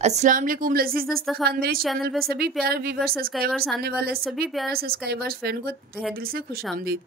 वालेकुम लजीज दस्तखान मेरे चैनल पर सभी प्यारे व्यूवर सब्सक्राइबर्स आने वाले सभी प्यारे सब्सक्राइबर्स फ्रेंड को तह दिल से खुश आमदीद।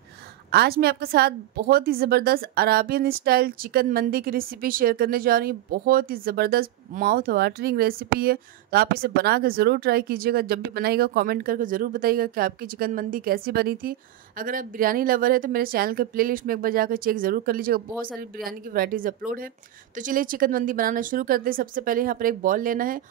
आज मैं आपके साथ बहुत ही ज़बरदस्त अराबियन स्टाइल चिकन मंदी की रेसिपी शेयर करने जा रही हूँ। बहुत ही ज़बरदस्त माउथ वाटरिंग रेसिपी है। तो आप इसे बना कर ज़रूर ट्राई कीजिएगा। जब भी बनाइएगा कमेंट करके ज़रूर बताइएगा कि आपकी चिकन मंदी कैसी बनी थी। अगर आप बिरयानी लवर है तो मेरे चैनल के प्लेलिस्ट में एक बार जाकर चेक ज़रूर कर लीजिएगा। बहुत सारी बिरयानी की वराइटीज़ अपलोड है। तो चलिए चिकन मंदी बनाना शुरू करते हैं। सबसे पहले यहाँ पर एक बॉल लेना है।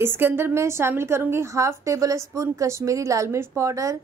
इसके अंदर मैं शामिल करूँगी हाफ़ टेबल स्पून कश्मीरी लाल मिर्च पाउडर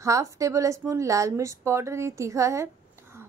हाफ़ टेबल स्पून लाल मिर्च पाउडर, ये तीखा है।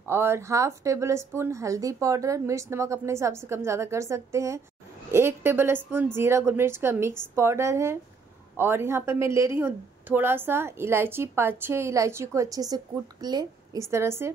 और हाफ़ टेबल स्पून हल्दी पाउडर, मिर्च नमक अपने हिसाब से कम ज़्यादा कर सकते हैं। एक टेबल स्पून ज़ीरा गुल मिर्च का मिक्स पाउडर है। और यहाँ पर मैं ले रही हूँ थोड़ा सा इलायची पाँच छः इलायची को अच्छे से कूट ले इस तरह से।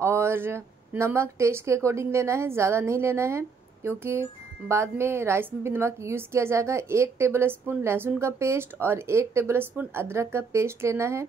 और नमक टेस्ट के अकॉर्डिंग लेना है, ज़्यादा नहीं लेना है, क्योंकि बाद में राइस में भी नमक यूज़ किया जाएगा। एक टेबल स्पून लहसुन का पेस्ट और एक टेबल स्पून अदरक का पेस्ट लेना है।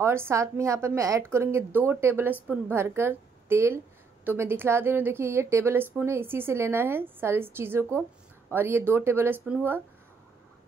और साथ में यहाँ पर मैं ऐड करूँगी दो टेबल स्पून भरकर तेल। तो मैं दिखला दे रही हूँ, देखिए ये टेबल स्पून है, इसी से लेना है सारी चीज़ों को। और ये दो टेबल स्पून हुआ।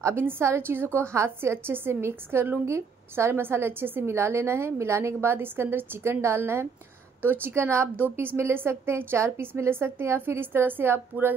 अब इन सारे चीज़ों को हाथ से अच्छे से मिक्स कर लूँगी। सारे मसाले अच्छे से मिला लेना है। मिलाने के बाद इसके अंदर चिकन डालना है। तो चिकन आप दो पीस में ले सकते हैं, चार पीस में ले सकते हैं, या फिर इस तरह से आप पूरा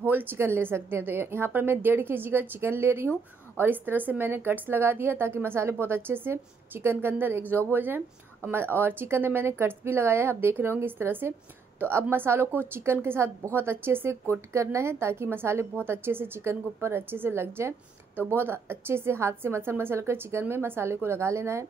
होल चिकन ले सकते हैं। तो यहाँ पर मैं डेढ़ के जी का चिकन ले रही हूँ। और इस तरह से मैंने कट्स लगा दिया ताकि मसाले बहुत अच्छे से चिकन के अंदर एग्जॉब हो जाएँ। और चिकन में मैंने कट्स भी लगाया है, आप देख रहे होंगे इस तरह से। तो अब मसालों को चिकन के साथ बहुत अच्छे से कोट करना है ताकि मसाले बहुत अच्छे से चिकन के ऊपर अच्छे से लग जाएँ। तो बहुत अच्छे से हाथ से मसल मसल कर चिकन में मसाले को लगा लेना है।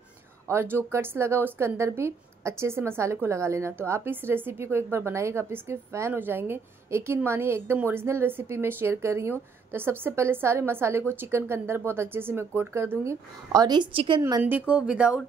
और जो कट्स लगा उसके अंदर भी अच्छे से मसाले को लगा लेना। तो आप इस रेसिपी को एक बार बनाइएगा, आप इसके फ़ैन हो जाएँगे। यकीन मानिए, एकदम ओरिजिनल रेसिपी मैं शेयर कर रही हूँ। तो सबसे पहले सारे मसाले को चिकन के अंदर बहुत अच्छे से मैं कोट कर दूँगी। और इस चिकन मंदी को विदाउट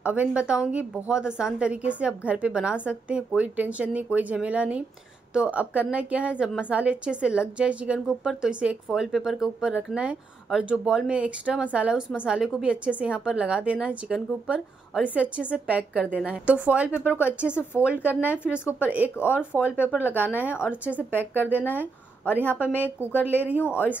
अवन बताऊँगी। बहुत आसान तरीके से आप घर पर बना सकते हैं, कोई टेंशन नहीं, कोई झमेला नहीं। तो अब करना क्या है? जब मसाले अच्छे से लग जाए चिकन के ऊपर तो इसे एक फॉइल पेपर के ऊपर रखना है और जो बॉल में एक्स्ट्रा मसाला है, उस मसाले को भी अच्छे से यहाँ पर लगा देना है चिकन के ऊपर और इसे अच्छे से पैक कर देना है। तो फॉइल पेपर को अच्छे से फोल्ड करना है, फिर उसके ऊपर एक और फॉइल पेपर लगाना है और अच्छे से पैक कर देना है। और यहाँ पर मैं एक कुकर ले रही हूँ और इस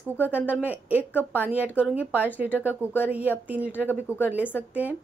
कुकर के अंदर मैं एक कप पानी ऐड करूँगी। पाँच लीटर का कुकर ये आप तीन लीटर का भी कुकर ले सकते हैं,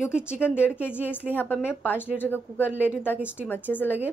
क्योंकि चिकन डेढ़ के जी है, इसलिए यहाँ पर मैं पाँच लीटर का कुकर ले रही हूँ ताकि स्टीम अच्छे से लगे।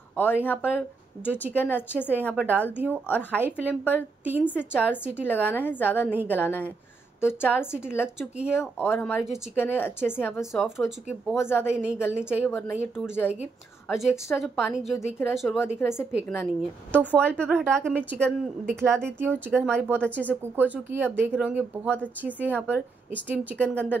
और यहाँ पर जो चिकन अच्छे से यहाँ पर डाल दी हूँ और हाई फ्लेम पर तीन से चार सीटी लगाना है, ज़्यादा नहीं गलाना है। तो चार सीटी लग चुकी है और हमारी जो चिकन है, अच्छे से यहाँ पर सॉफ्ट हो चुकी है। बहुत ज़्यादा ये नहीं गलनी चाहिए, वरना ये टूट जाएगी। और जो एक्स्ट्रा जो पानी जो दिख रहा है शोरवा दिख रहा है, इसे फेंकना नहीं है। तो फॉइल पेपर हटा के मैं चिकन दिखला देती हूँ। चिकन हमारी बहुत अच्छे से कुक हो चुकी है। अब देख रहे होंगे, बहुत अच्छी से यहाँ पर स्टीम चिकन के अंदर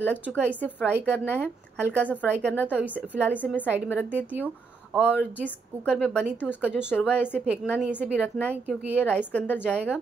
लग चुका है। इसे फ्राई करना है, हल्का सा फ्राई करना है। तो फ़िलहाल इसे मैं साइड में रख देती हूँ। और जिस कुकर में बनी थी उसका जो शोरबा है, इसे फेंकना नहीं, इसे भी रखना है, क्योंकि ये राइस के अंदर जाएगा।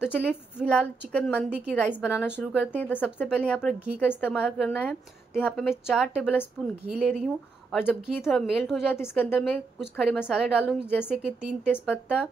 तो चलिए, फ़िलहाल चिकन मंदी की राइस बनाना शुरू करते हैं। तो सबसे पहले यहाँ पर घी का इस्तेमाल करना है। तो यहाँ पर मैं चार टेबल स्पून घी ले रही हूँ। और जब घी थोड़ा मेल्ट हो जाए तो इसके अंदर मैं कुछ खड़े मसाले डालूँगी, जैसे कि तीन तेज़पत्ता।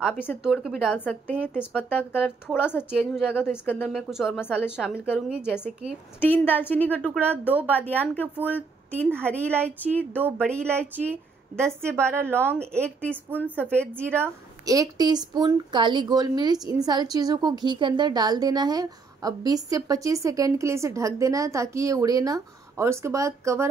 आप इसे तोड़ के भी डाल सकते हैं। तेज़पत्ता का कलर थोड़ा सा चेंज हो जाएगा तो इसके अंदर मैं कुछ और मसाले शामिल करूँगी, जैसे कि तीन दालचीनी का टुकड़ा, दो बादियान के फूल, तीन हरी इलायची, दो बड़ी इलायची दस से बारह लौंग, एक टीस्पून सफ़ेद ज़ीरा, एक टीस्पून काली गोल मिर्च। इन सारी चीज़ों को घी के अंदर डाल देना है। अब 20 से 25 सेकेंड के लिए इसे ढक देना है ताकि ये उड़े ना। और उसके बाद कवर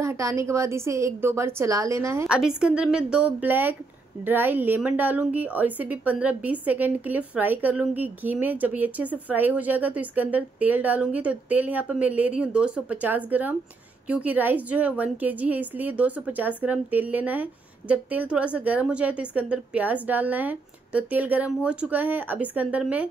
हटाने के बाद इसे एक दो बार चला लेना है। अब इसके अंदर मैं दो ब्लैक ड्राई लेमन डालूँगी और इसे भी 15-20 सेकेंड के लिए फ्राई कर लूँगी घी में। जब ये अच्छे से फ्राई हो जाएगा तो इसके अंदर तेल डालूँगी। तो तेल यहाँ पर मैं ले रही हूँ 250 ग्राम, क्योंकि राइस जो है वन के है, इसलिए 250 ग्राम तेल लेना है। जब तेल थोड़ा सा गर्म हो जाए तो इसके अंदर प्याज डालना है। तो तेल गर्म हो चुका है। अब इसके अंदर मैं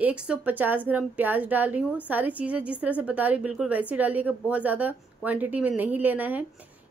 150 ग्राम प्याज डाल रही हूँ। सारी चीज़ें जिस तरह से बता रही हूँ, बिल्कुल वैसे डालिएगा। बहुत ज़्यादा क्वांटिटी में नहीं लेना है।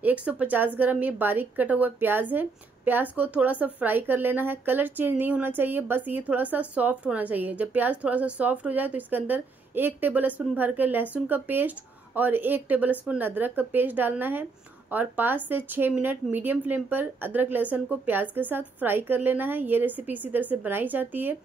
150 ग्राम ये बारीक कटा हुआ प्याज है। प्याज को थोड़ा सा फ्राई कर लेना है। कलर चेंज नहीं होना चाहिए। बस ये थोड़ा सा सॉफ्ट होना चाहिए। जब प्याज थोड़ा सा सॉफ्ट हो जाए तो इसके अंदर एक टेबल स्पून भर के लहसुन का पेस्ट और एक टेबल स्पून अदरक का पेस्ट डालना है। और पाँच से छः मिनट मीडियम फ्लेम पर अदरक लहसुन को प्याज के साथ फ्राई कर लेना है। ये रेसिपी इसी तरह से बनाई जाती है।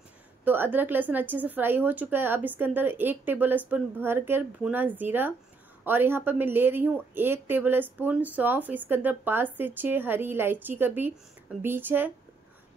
तो अदरक लहसुन अच्छे से फ्राई हो चुका है। अब इसके अंदर एक टेबल स्पून भर कर भुना ज़ीरा और यहाँ पर मैं ले रही हूँ एक टेबल स्पून सौंफ। इसके अंदर पाँच से छः हरी इलायची का भी बीज है।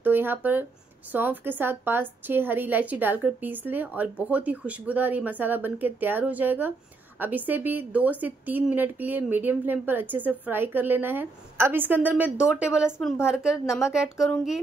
तो यहाँ पर सौंफ के साथ पाँच छः हरी इलायची डालकर पीस लें और बहुत ही खुशबूदार ये मसाला बन के तैयार हो जाएगा। अब इसे भी दो से तीन मिनट के लिए मीडियम फ्लेम पर अच्छे से फ्राई कर लेना है। अब इसके अंदर मैं दो टेबल स्पून भरकर नमक ऐड करूँगी।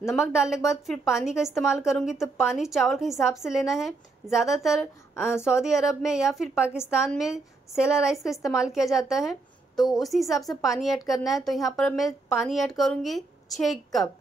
नमक डालने के बाद फिर पानी का इस्तेमाल करूँगी। तो पानी चावल के हिसाब से लेना है। ज़्यादातर सऊदी अरब में या फिर पाकिस्तान में सेला राइस का इस्तेमाल किया जाता है। तो उसी हिसाब से पानी ऐड करना है। तो यहाँ पर मैं पानी ऐड करूँगी छः कप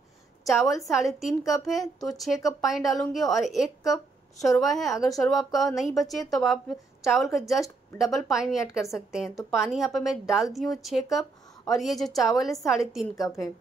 चावल साढ़े तीन कप है। तो छः कप पानी डालूँगी और एक कप शरवा है। अगर शरवा आपका नहीं बचे तो आप चावल का जस्ट डबल पानी ऐड कर सकते हैं। तो पानी यहाँ पर मैं डाल दी हूँ छः कप और ये जो चावल है, साढ़े तीन कप है।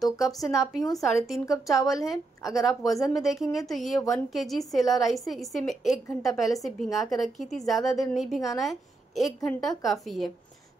तो कप से नापी हूँ, साढ़े तीन कप चावल है। अगर आप वज़न में देखेंगे तो ये वन के जी सेला राइस है। इसे मैं एक घंटा पहले से भिंगा कर रखी थी। ज़्यादा देर नहीं भिंगाना है, एक घंटा काफ़ी है।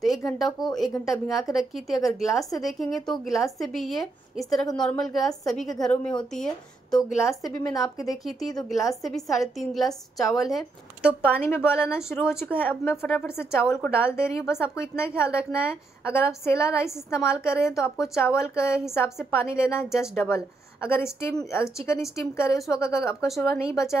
तो एक घंटा को एक घंटा भिंगा कर रखी थी। अगर गिलास से देखेंगे तो गिलास से भी ये इस तरह का नॉर्मल गिलास सभी के घरों में होती है। तो गिलास से भी मैं नाप के देखी थी। तो गिलास से भी साढ़े तीन गिलास चावल है। तो पानी में बॉयल आना शुरू हो चुका है। अब मैं फटाफट से चावल को डाल दे रही हूँ। बस आपको इतना ही ख्याल रखना है। अगर आप सेला राइस इस्तेमाल कर रहे हैं तो आपको चावल के हिसाब से पानी लेना है जस्ट डबल अगर स्टीम चिकन स्टीम करे उस वक्त अगर आपका शोरवा नहीं बचा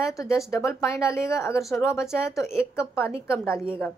है तो जस्ट डबल पानी डालिएगा। अगर शोरवा बचा है तो एक कप पानी कम डालिएगा।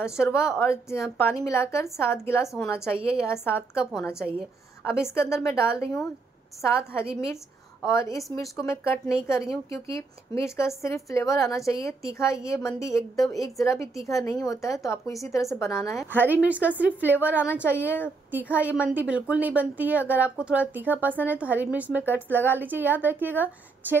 शरवा और पानी मिलाकर सात गिलास होना चाहिए या सात कप होना चाहिए। अब इसके अंदर मैं डाल रही हूँ सात हरी मिर्च और इस मिर्च को मैं कट नहीं कर रही हूँ क्योंकि मिर्च का सिर्फ़ फ्लेवर आना चाहिए। तीखा, ये मंदी एकदम, एक ज़रा भी तीखा नहीं होता है तो आपको इसी तरह से बनाना है। हरी मिर्च का सिर्फ़ फ्लेवर आना चाहिए। तीखा, ये मंदी बिल्कुल नहीं बनती है। अगर आपको थोड़ा तीखा पसंद है तो हरी मिर्च में कट्स लगा लीजिए। याद रखिएगा छः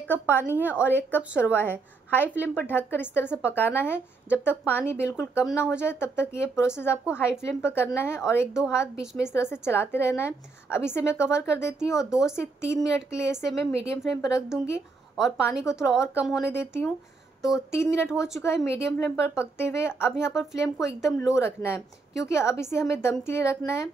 कप पानी है और एक कप शरवा है। हाई फ्लेम पर ढककर इस तरह से पकाना है। जब तक पानी बिल्कुल कम ना हो जाए, तब तक ये प्रोसेस आपको हाई फ्लेम पर करना है और एक दो हाथ बीच में इस तरह से चलाते रहना है। अब इसे मैं कवर कर देती हूँ और दो से तीन मिनट के लिए इसे मैं मीडियम फ्लेम पर रख दूँगी और पानी को थोड़ा और कम होने देती हूँ। तो तीन मिनट हो चुका है मीडियम फ्लेम पर पकते हुए। अब यहाँ पर फ्लेम को एकदम लो रखना है, क्योंकि अब इसे हमें दम के लिए रखना है।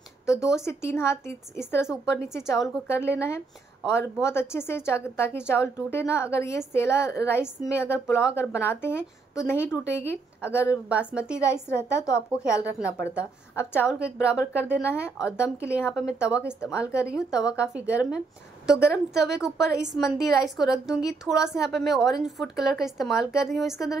तो दो से तीन हाथ इस तरह से ऊपर नीचे चावल को कर लेना है। और बहुत अच्छे से ताकि चावल टूटे ना। अगर ये सेला राइस में अगर पुलाव अगर बनाते हैं तो नहीं टूटेगी। अगर बासमती राइस रहता तो आपको ख्याल रखना पड़ता। अब चावल को एक बराबर कर देना है, और दम के लिए यहाँ पर मैं तवा का इस्तेमाल कर रही हूँ। तवा काफ़ी गर्म है। तो गर्म तवे के ऊपर इस मंदी राइस को रख दूँगी। थोड़ा सा यहाँ पे मैं ऑरेंज फ़ूड कलर का इस्तेमाल कर रही हूँ। इसके अंदर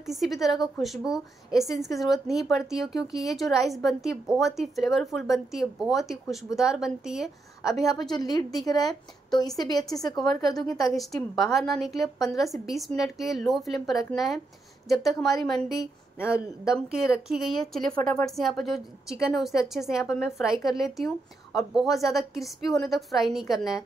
किसी भी तरह का खुशबू एसेंस की ज़रूरत नहीं पड़ती है, क्योंकि ये जो राइस बनती है, बहुत ही फ्लेवरफुल बनती है, बहुत ही खुशबूदार बनती है। अब यहाँ पर जो लीड दिख रहा है तो इसे भी अच्छे से कवर कर दूँगी ताकि स्टीम बाहर ना निकले। पंद्रह से बीस मिनट के लिए लो फ्लेम पर रखना है। जब तक हमारी मंडी दम के लिए रखी गई है, चलिए फटाफट से यहाँ पर जो चिकन है, उसे अच्छे से यहाँ पर मैं फ्राई कर लेती हूँ और बहुत ज़्यादा क्रिस्पी होने तक फ्राई नहीं करना है।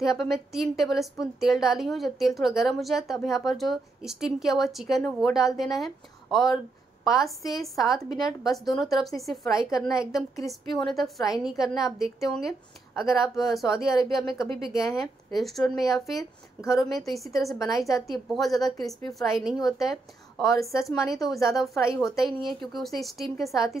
तो यहाँ पर मैं तीन टेबल स्पून तेल डाली हूँ। जब तेल थोड़ा गर्म हो जाए, तब यहाँ पर जो स्टीम किया हुआ चिकन है, वो डाल देना है। और पाँच से सात मिनट बस दोनों तरफ़ से इसे फ्राई करना है। एकदम क्रिस्पी होने तक फ्राई नहीं करना है, आप देखते होंगे। अगर आप सऊदी अरेबिया में कभी भी गए हैं, रेस्टोरेंट में या फिर घरों में तो इसी तरह से बनाई जाती है। बहुत ज़्यादा क्रिस्पी फ्राई नहीं होता है और सच मानी तो ज़्यादा फ्राई होता ही नहीं है क्योंकि उसे स्टीम के साथ ही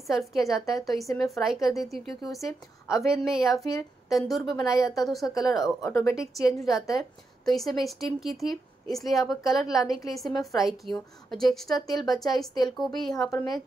सर्व किया जाता है। तो इसे मैं फ्राई कर देती हूँ क्योंकि उसे अवेन में या फिर तंदूर में बनाया जाता है तो उसका कलर ऑटोमेटिक चेंज हो जाता है। तो इसे मैं स्टीम की थी, इसलिए यहाँ पर कलर लाने के लिए इसे मैं फ्राई की हूँ। और जो एक्स्ट्रा तेल बचा है, इस तेल को भी यहाँ पर मैं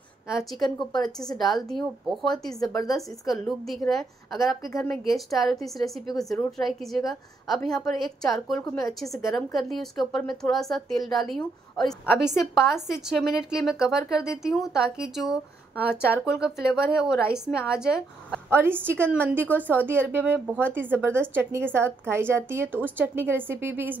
चिकन को ऊपर अच्छे से डाल दी हूँ। बहुत ही ज़बरदस्त इसका लुक दिख रहा है। अगर आपके घर में गेस्ट आ रहे हो तो इस रेसिपी को ज़रूर ट्राई कीजिएगा। अब यहाँ पर एक चारकोल को मैं अच्छे से गर्म कर ली, उसके ऊपर मैं थोड़ा सा तेल डाली हूँ और अब इसे पाँच से छः मिनट के लिए मैं कवर कर देती हूँ ताकि जो चारकोल का फ्लेवर है वो राइस में आ जाए। और इस चिकन मंदी को सऊदी अरबिया में बहुत ही ज़बरदस्त चटनी के साथ खाई जाती है। तो उस चटनी की रेसिपी भी इस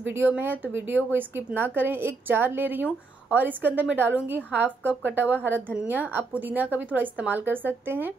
वीडियो में है तो वीडियो को स्किप ना करें। एक जार ले रही हूँ और इसके अंदर मैं डालूँगी हाफ़ कप कटा हुआ हरा धनिया। आप पुदीना का भी थोड़ा इस्तेमाल कर सकते हैं।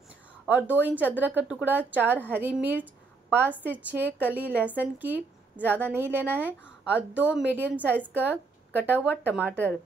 और दो इंच अदरक का टुकड़ा, चार हरी मिर्च, पाँच से छः कली लहसुन की, ज़्यादा नहीं लेना है। और दो मीडियम साइज़ का कटा हुआ टमाटर।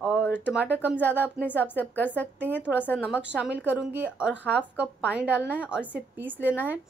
और टमाटर कम ज़्यादा अपने हिसाब से आप कर सकते हैं। थोड़ा सा नमक शामिल करूँगी और हाफ़ कप पानी डालना है और इसे पीस लेना है।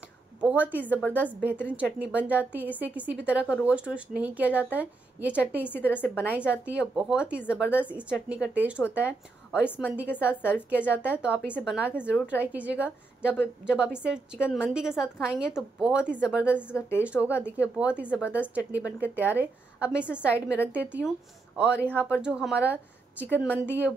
बहुत ही ज़बरदस्त बेहतरीन चटनी बन जाती है। इसे किसी भी तरह का रोस्ट वोस्ट नहीं किया जाता है। ये चटनी इसी तरह से बनाई जाती है बहुत ही ज़बरदस्त इस चटनी का टेस्ट होता है और इस मंदी के साथ सर्व किया जाता है। तो आप इसे बना के ज़रूर ट्राई कीजिएगा। जब जब आप इसे चिकन मंदी के साथ खाएँगे तो बहुत ही ज़बरदस्त इसका टेस्ट होगा। देखिए, बहुत ही ज़बरदस्त चटनी बनकर तैयार है। अब मैं इसे साइड में रख देती हूँ और यहाँ पर जो हमारा चिकन मंदी है,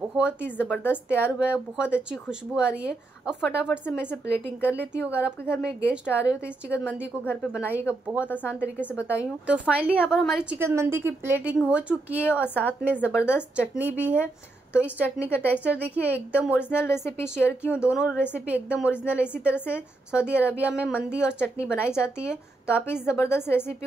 बहुत ही ज़बरदस्त तैयार हुआ है, बहुत अच्छी खुशबू आ रही है। अब फटाफट से मैं इसे प्लेटिंग कर लेती हूँ। अगर आपके घर में गेस्ट आ रहे हो तो इस चिकन मंदी को घर पे बनाइएगा, बहुत आसान तरीके से बताई हूँ। तो फाइनली यहाँ पर हमारी चिकन मंदी की प्लेटिंग हो चुकी है और साथ में ज़बरदस्त चटनी भी है। तो इस चटनी का टेक्सचर देखिए एकदम ओरिजिनल रेसिपी शेयर की हूँ। दोनों रेसिपी एकदम ओरिजिनल इसी तरह से सऊदी अरबिया में मंदी और चटनी बनाई जाती है। तो आप इस ज़बरदस्त रेसिपी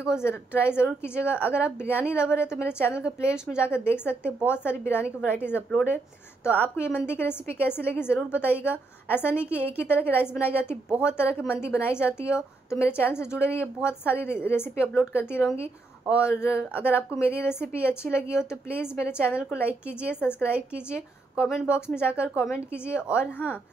को जर, ट्राई ज़रूर कीजिएगा। अगर आप बिरयानी लवर है तो मेरे चैनल के प्लेलिस्ट में जाकर देख सकते हैं। बहुत सारी बिरयानी की वराइटीज़ अपलोड है। तो आपको ये मंदी की रेसिपी कैसी लगी ज़रूर बताइएगा। ऐसा नहीं कि एक ही तरह की राइस बनाई जाती बहुत तरह की मंदी बनाई जाती है। तो मेरे चैनल से जुड़े रहिए। बहुत सारी रेसिपी अपलोड करती रहूँगी। और अगर आपको मेरी रेसिपी अच्छी लगी हो तो प्लीज़ मेरे चैनल को लाइक कीजिए सब्सक्राइब कीजिए कमेंट बॉक्स में जाकर कमेंट कीजिए और हाँ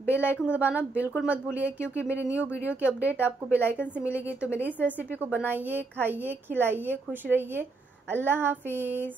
बेल आइकन को दबाना बिल्कुल मत भूलिए क्योंकि मेरी न्यू वीडियो की अपडेट आपको बेल आइकन से मिलेगी। तो मेरी इस रेसिपी को बनाइए, खाइए, खिलाइए, खुश रहिए। अल्लाह हाफिज़।